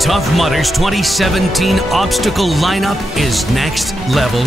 Tough Mudder's 2017 obstacle lineup is next level.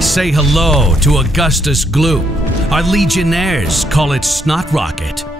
Say hello to Augustus Gloop. Our Legionnaires call it Snot Rocket.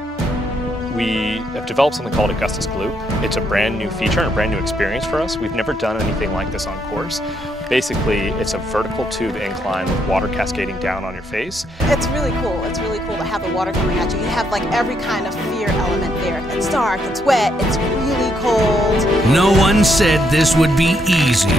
We have developed something called Augustus Gloop. It's a brand new feature and a brand new experience for us. We've never done anything like this on course. Basically, it's a vertical tube incline with water cascading down on your face. It's really cool. It's really cool to have the water coming at you. You have like every kind of fear element there. It's dark, it's wet, it's really cold. No one said this would be easy,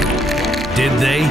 did they?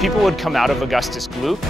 People would come out of Augustus Gloop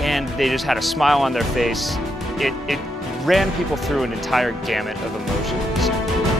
and they just had a smile on their face. It, it ran people through an entire gamut of emotions.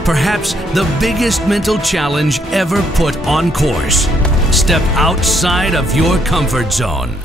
Perhaps the biggest mental challenge ever put on course. Step outside of your comfort zone.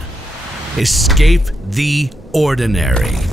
Escape the ordinary.